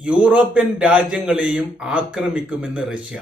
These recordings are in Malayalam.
യൂറോപ്യൻ രാജ്യങ്ങളെയും ആക്രമിക്കുമെന്ന് റഷ്യ.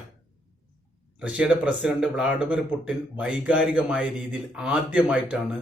റഷ്യയുടെ പ്രസിഡന്റ് വ്ളാഡിമിർ പുടിൻ വൈകാരികമായ രീതിയിൽ ആദ്യമായിട്ടാണ്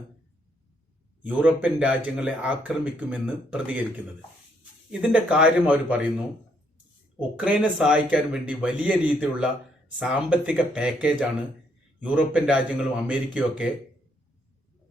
യൂറോപ്യൻ രാജ്യങ്ങളെ ആക്രമിക്കുമെന്ന് പ്രതികരിക്കുന്നത്. ഇതിന്റെ കാര്യം അവർ പറയുന്നു ഉക്രൈനെ സഹായിക്കാൻ വേണ്ടി വലിയ രീതിയിലുള്ള സാമ്പത്തിക പാക്കേജാണ് യൂറോപ്യൻ രാജ്യങ്ങളും അമേരിക്കയും ഒക്കെ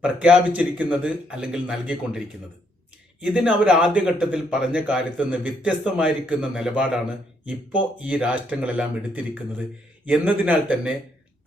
പ്രഖ്യാപിച്ചിരിക്കുന്നത് അല്ലെങ്കിൽ നൽകിക്കൊണ്ടിരിക്കുന്നത്. ഇതിന് അവർ ആദ്യഘട്ടത്തിൽ പറഞ്ഞ കാര്യത്തിൽ നിന്ന് വ്യത്യസ്തമായിരിക്കുന്ന നിലപാടാണ് ഇപ്പോൾ ഈ രാഷ്ട്രങ്ങളെല്ലാം എടുത്തിരിക്കുന്നത്. എന്നതിനാൽ തന്നെ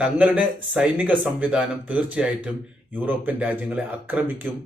തങ്ങളുടെ സൈനിക സംവിധാനം തീർച്ചയായിട്ടും യൂറോപ്യൻ രാജ്യങ്ങളെ ആക്രമിക്കും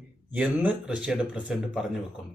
എന്ന് റഷ്യയുടെ പ്രസിഡന്റ് പറഞ്ഞു വെക്കുന്നു.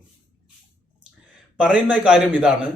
പറയുന്ന കാര്യം ഇതാണ്.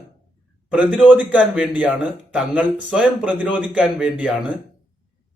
പ്രതിരോധിക്കാൻ വേണ്ടിയാണ് തങ്ങൾ സ്വയം പ്രതിരോധിക്കാൻ വേണ്ടിയാണ്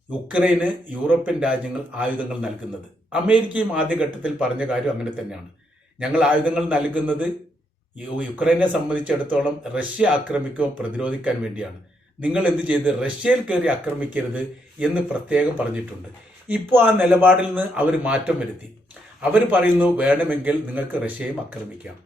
യുക്രൈന് യൂറോപ്യൻ രാജ്യങ്ങൾ ആയുധങ്ങൾ നൽകുന്നത്. അമേരിക്കയും ആദ്യഘട്ടത്തിൽ പറഞ്ഞ കാര്യം അങ്ങനെ തന്നെയാണ്. ഞങ്ങൾ ആയുധങ്ങൾ നൽകുന്നത് യുക്രൈനെ സംബന്ധിച്ചിടത്തോളം റഷ്യ ആക്രമിക്കുകയോ പ്രതിരോധിക്കാൻ വേണ്ടിയാണ്. നിങ്ങൾ എന്ത് ചെയ്ത്? റഷ്യയിൽ കയറി ആക്രമിക്കരുത് എന്ന് പ്രത്യേകം പറഞ്ഞിട്ടുണ്ട്. ഇപ്പോൾ ആ നിലപാടിൽ നിന്ന് അവർ മാറ്റം വരുത്തി. അവർ പറയുന്നു വേണമെങ്കിൽ നിങ്ങൾക്ക് റഷ്യയും ആക്രമിക്കാം.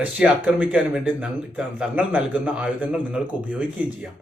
റഷ്യ ആക്രമിക്കാൻ വേണ്ടി തങ്ങൾ നൽകുന്ന ആയുധങ്ങൾ നിങ്ങൾക്ക് ഉപയോഗിക്കുകയും ചെയ്യാം.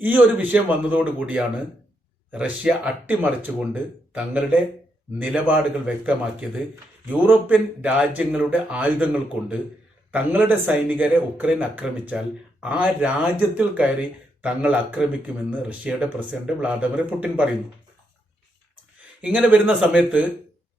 ഈ ഒരു വിഷയം വന്നതോടുകൂടിയാണ് റഷ്യ അട്ടിമറിച്ചുകൊണ്ട് തങ്ങളുടെ നിലപാടുകൾ വ്യക്തമാക്കിയത് യൂറോപ്യൻ രാജ്യങ്ങളുടെ ആയുധങ്ങൾ കൊണ്ട് തങ്ങളുടെ സൈനികരെ ഉക്രൈൻ ആക്രമിച്ചാൽ ആ രാജ്യത്തിൽ കയറി തങ്ങൾ ആക്രമിക്കുമെന്ന് റഷ്യയുടെ പ്രസിഡന്റ് വ്ളാഡിമിർ പുടിൻ പറയുന്നു. ഇങ്ങനെ വരുന്ന സമയത്ത്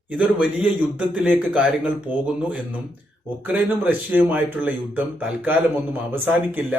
ഇതൊരു വലിയ യുദ്ധത്തിലേക്ക് കാര്യങ്ങൾ പോകുന്നു എന്നും ഉക്രൈനും റഷ്യയുമായിട്ടുള്ള യുദ്ധം തൽക്കാലമൊന്നും അവസാനിക്കില്ല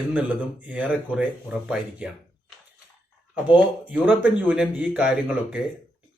എന്നുള്ളതും ഏറെക്കുറെ ഉറപ്പായിരിക്കുകയാണ്. അപ്പോൾ യൂറോപ്യൻ യൂണിയൻ ഈ കാര്യങ്ങളൊക്കെ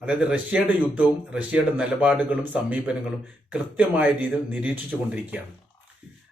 അതായത് റഷ്യയുടെ യുദ്ധവും റഷ്യയുടെ നിലപാടുകളും സമീപനങ്ങളും കൃത്യമായ രീതിയിൽ നിരീക്ഷിച്ചു കൊണ്ടിരിക്കുകയാണ്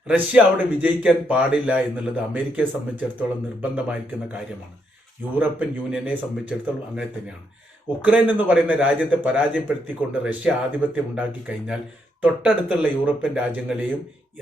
റഷ്യ അവിടെ വിജയിക്കാൻ പാടില്ല എന്നുള്ളത് അമേരിക്കയെ സംബന്ധിച്ചിടത്തോളം നിർബന്ധമായിരിക്കുന്ന കാര്യമാണ്. യൂറോപ്യൻ യൂണിയനെ സംബന്ധിച്ചിടത്തോളം അങ്ങനെ തന്നെയാണ്. ഉക്രൈൻ എന്ന് പറയുന്ന രാജ്യത്തെ പരാജയപ്പെടുത്തിക്കൊണ്ട് റഷ്യ ആധിപത്യം ഉണ്ടാക്കി കഴിഞ്ഞാൽ തൊട്ടടുത്തുള്ള യൂറോപ്യൻ രാജ്യങ്ങളെയും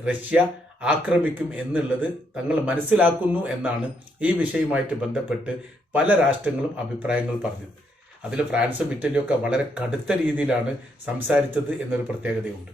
റഷ്യ ആക്രമിക്കും എന്നുള്ളത് തങ്ങൾ മനസ്സിലാക്കുന്നു എന്നാണ് ഈ വിഷയവുമായിട്ട് ബന്ധപ്പെട്ട് പല രാഷ്ട്രങ്ങളും അഭിപ്രായങ്ങൾ പറഞ്ഞത്. അതിൽ ഫ്രാൻസും ഇറ്റലിയും ഒക്കെ വളരെ കടുത്ത രീതിയിലാണ് സംസാരിച്ചത് എന്നൊരു പ്രത്യേകതയുണ്ട്.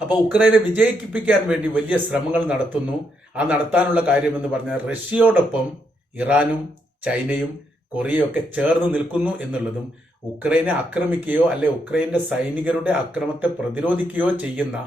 അപ്പോൾ ഉക്രൈനെ വിജയിപ്പിക്കാൻ വേണ്ടി വലിയ ശ്രമങ്ങൾ നടത്തുന്നു. ആ നടത്താനുള്ള കാര്യമെന്ന് പറഞ്ഞാൽ റഷ്യയോടൊപ്പം ഇറാനും ചൈനയും കൊറിയയൊക്കെ ചേർന്ന് നിൽക്കുന്നു എന്നുള്ളതും ഉക്രൈനെ ആക്രമിക്കുകയോ അല്ലെ ഉക്രൈന്റെ സൈനികരുടെ അക്രമത്തെ പ്രതിരോധിക്കുകയോ ചെയ്യുന്ന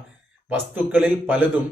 വസ്തുക്കളിൽ പലതും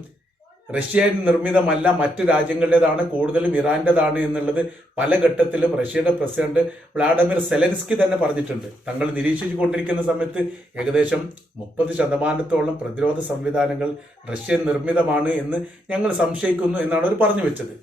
റഷ്യൻ നിർമ്മിതമല്ല മറ്റു രാജ്യങ്ങളുടേതാണ് കൂടുതലും ഇറാന്റേതാണ് എന്നുള്ളത് പല ഘട്ടത്തിലും റഷ്യയുടെ പ്രസിഡന്റ് വ്ളാഡിമിർ സെലൻസ്കി തന്നെ പറഞ്ഞിട്ടുണ്ട്. തങ്ങൾ നിരീക്ഷിച്ചു കൊണ്ടിരിക്കുന്ന സമയത്ത് ഏകദേശം മുപ്പത് ശതമാനത്തോളം പ്രതിരോധ സംവിധാനങ്ങൾ റഷ്യൻ നിർമ്മിതമാണ് എന്ന് ഞങ്ങൾ സംശയിക്കുന്നു എന്നാണ് അവർ പറഞ്ഞു വെച്ചത്.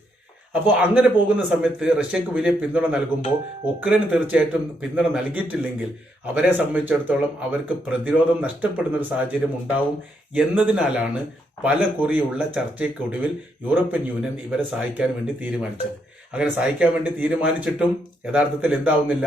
അപ്പോൾ അങ്ങനെ പോകുന്ന സമയത്ത് റഷ്യക്ക് വലിയ പിന്തുണ നൽകുമ്പോൾ ഉക്രൈന് തീർച്ചയായിട്ടും പിന്തുണ നൽകിയിട്ടില്ലെങ്കിൽ അവരെ സംബന്ധിച്ചിടത്തോളം അവർക്ക് പ്രതിരോധം നഷ്ടപ്പെടുന്ന ഒരു സാഹചര്യം ഉണ്ടാവും എന്നതിനാലാണ് പല കുറിയുള്ള ചർച്ചയ്ക്കൊടുവിൽ യൂറോപ്യൻ യൂണിയൻ ഇവരെ സഹായിക്കാൻ വേണ്ടി തീരുമാനിച്ചത്. അങ്ങനെ സഹായിക്കാൻ വേണ്ടി തീരുമാനിച്ചിട്ടും യഥാർത്ഥത്തിൽ എന്താവുന്നില്ല?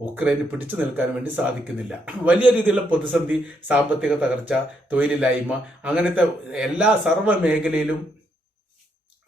ഉക്രൈന് പിടിച്ചു നിൽക്കാൻ വേണ്ടി സാധിക്കുന്നില്ല. വലിയ രീതിയിലുള്ള പ്രതിസന്ധി സാമ്പത്തിക തകർച്ച തൊഴിലില്ലായ്മ അങ്ങനത്തെ എല്ലാ സർവ മേഖലയിലും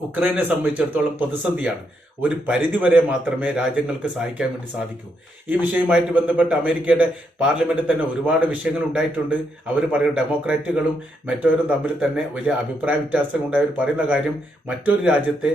ഉക്രൈനെ സംബന്ധിച്ചിടത്തോളം പ്രതിസന്ധിയാണ്. ഒരു പരിധിവരെ മാത്രമേ രാജ്യങ്ങൾക്ക് സഹായിക്കാൻ വേണ്ടി സാധിക്കൂ. ഈ വിഷയവുമായിട്ട് ബന്ധപ്പെട്ട് അമേരിക്കയുടെ പാർലമെന്റിൽ തന്നെ ഒരുപാട് വിഷയങ്ങൾ ഉണ്ടായിട്ടുണ്ട്. അവർ പറയുന്ന ഡെമോക്രാറ്റുകളും മറ്റവരും തമ്മിൽ തന്നെ വലിയ അഭിപ്രായ വ്യത്യാസങ്ങൾ ഉണ്ടായവർ പറയുന്ന കാര്യം മറ്റൊരു രാജ്യത്തെ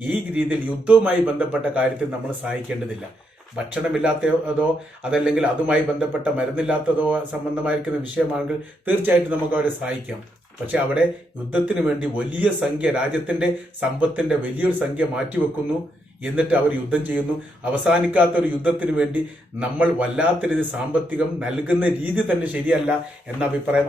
ഈ രീതിയിൽ യുദ്ധവുമായി ബന്ധപ്പെട്ട കാര്യത്തിൽ നമ്മൾ സഹായിക്കേണ്ടതില്ല. ഭക്ഷണമില്ലാത്തതോ അതല്ലെങ്കിൽ അതുമായി ബന്ധപ്പെട്ട മരുന്നില്ലാത്തതോ സംബന്ധമായിരിക്കുന്ന വിഷയമാണെങ്കിൽ തീർച്ചയായിട്ടും നമുക്ക് അവരെ സഹായിക്കാം. പക്ഷെ അവിടെ യുദ്ധത്തിന് വേണ്ടി വലിയ സംഖ്യ രാജ്യത്തിന്റെ സമ്പത്തിന്റെ വലിയൊരു സംഖ്യ മാറ്റിവെക്കുന്നു. എന്നിട്ട് അവർ യുദ്ധം ചെയ്യുന്നു. അവസാനിക്കാത്ത ഒരു യുദ്ധത്തിന് വേണ്ടി നമ്മൾ വല്ലാത്ത രീതി സാമ്പത്തികം നൽകുന്ന രീതി തന്നെ ശരിയല്ല എന്ന അഭിപ്രായം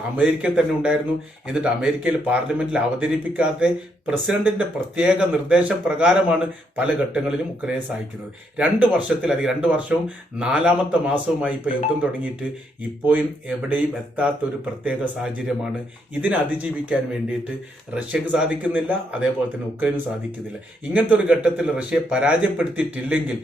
അമേരിക്കയിൽ തന്നെ ഉണ്ടായിരുന്നു. എന്നിട്ട് അമേരിക്കയിൽ പാർലമെന്റിൽ അവതരിപ്പിക്കാതെ പ്രസിഡന്റിന്റെ പ്രത്യേക നിർദ്ദേശപ്രകാരമാണ് പല ഘട്ടങ്ങളിലും ഉക്രൈനെ സഹായിക്കുന്നത്. രണ്ട് വർഷത്തിലധികം രണ്ട് വർഷവും നാലാമത്തെ മാസവുമായി ഇപ്പോൾ യുദ്ധം തുടങ്ങിയിട്ട് ഇപ്പോഴും എവിടെയും എത്താത്ത ഒരു പ്രത്യേക സാഹചര്യമാണ്. ഇതിനെ അതിജീവിക്കാൻ വേണ്ടിയിട്ട് റഷ്യക്ക് സാധിക്കുന്നില്ല അതേപോലെ തന്നെ ഉക്രൈനും സാധിക്കുന്നില്ല. ഇങ്ങനത്തെ ഒരു ഘട്ടത്തിൽ റഷ്യയെ പരാജയപ്പെടുത്തിയിട്ടില്ലെങ്കിൽ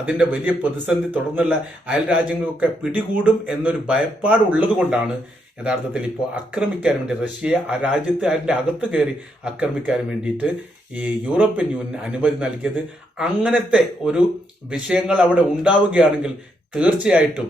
അതിന്റെ വലിയ പ്രതിസന്ധി തുടർന്നുള്ള അയൽ രാജ്യങ്ങളൊക്കെ പിടികൂടും എന്നൊരു ഭയപ്പാടുള്ളത് കൊണ്ടാണ് യഥാർത്ഥത്തിൽ ഇപ്പോൾ ആക്രമിക്കാൻ വേണ്ടി റഷ്യയെ ആ രാജ്യത്ത് അതിന്റെ അകത്ത് കയറി ആക്രമിക്കാൻ വേണ്ടിയിട്ട് ഈ യൂറോപ്യൻ യൂണിയൻ അനുമതി നൽകിയത്. അങ്ങനത്തെ ഒരു വിഷയങ്ങൾ അവിടെ ഉണ്ടാവുകയാണെങ്കിൽ തീർച്ചയായിട്ടും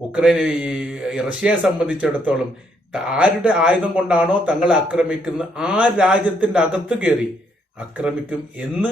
ഉക്രൈൻ ഈ റഷ്യയെ സംബന്ധിച്ചിടത്തോളം ആരുടെ ആയുധം കൊണ്ടാണോ തങ്ങളെ ആക്രമിക്കുന്നത് ആ രാജ്യത്തിന്റെ അകത്ത് കയറി ആക്രമിക്കും എന്ന്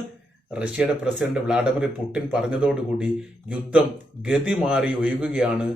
റഷ്യയുടെ പ്രസിഡന്റ് വ്ളാഡിമിർ പുടിൻ പറഞ്ഞതോടുകൂടി യുദ്ധം ഗതി മാറി ഒഴുകുകയാണ്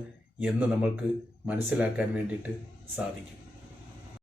എന്ന് നമ്മൾക്ക് മനസ്സിലാക്കാൻ വേണ്ടിയിട്ട് സാധിക്കും.